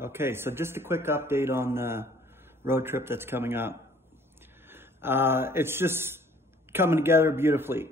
Okay, so just a quick update on the road trip that's coming up. Uh, it's just coming together beautifully.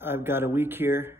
I've got a week here.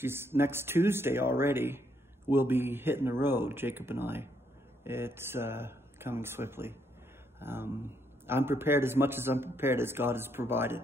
Geez, next Tuesday already, we'll be hitting the road, Jacob and I. It's uh, coming swiftly. Um, I'm prepared as much as I'm prepared as God has provided.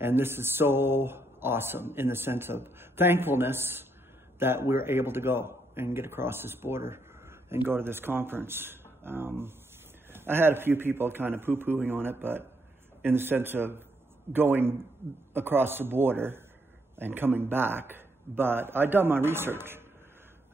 And this is so awesome in the sense of thankfulness that we're able to go and get across this border and go to this conference. Um, I had a few people kind of poo-pooing on it, but in the sense of going across the border and coming back. But I done my research.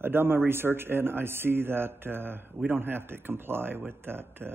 I done my research and I see that uh, we don't have to comply with that uh,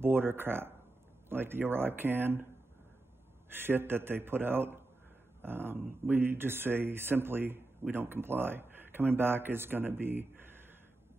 border crap, like the ArriveCAN shit that they put out. Um, we just say simply, we don't comply. Coming back is going to be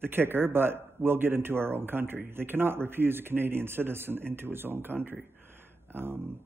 the kicker, but we'll get into our own country. They cannot refuse a Canadian citizen into his own country. Um,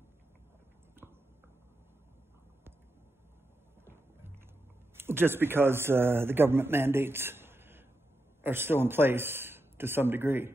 just because uh, the government mandates are still in place to some degree.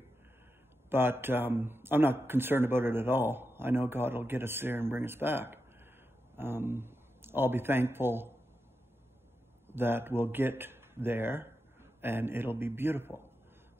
But um, I'm not concerned about it at all. I know God will get us there and bring us back. Um, I'll be thankful that we'll get there and it'll be beautiful.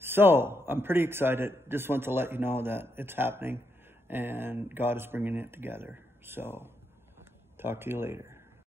So I'm pretty excited. Just want to let you know that it's happening and God is bringing it together. So talk to you later.